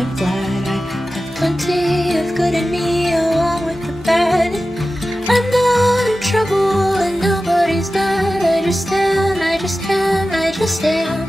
I'm glad I have plenty of good in me along with the bad. I'm not in trouble and nobody's mad. I just am, I just am, I just am.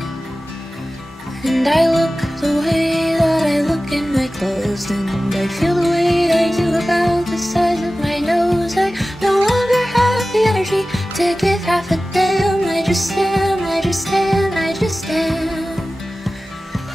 And I look the way that I look in my clothes, and I feel the way I do about the size of my nose. I no longer have the energy to give half a damn. I just am.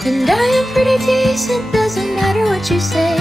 And I am pretty decent, doesn't matter what you say.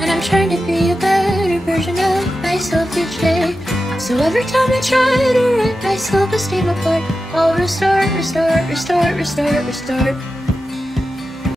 And I'm trying to be a better version of myself each day. So every time I try to rip my self-esteem apart, I'll restart, restart, restart, restart, restart.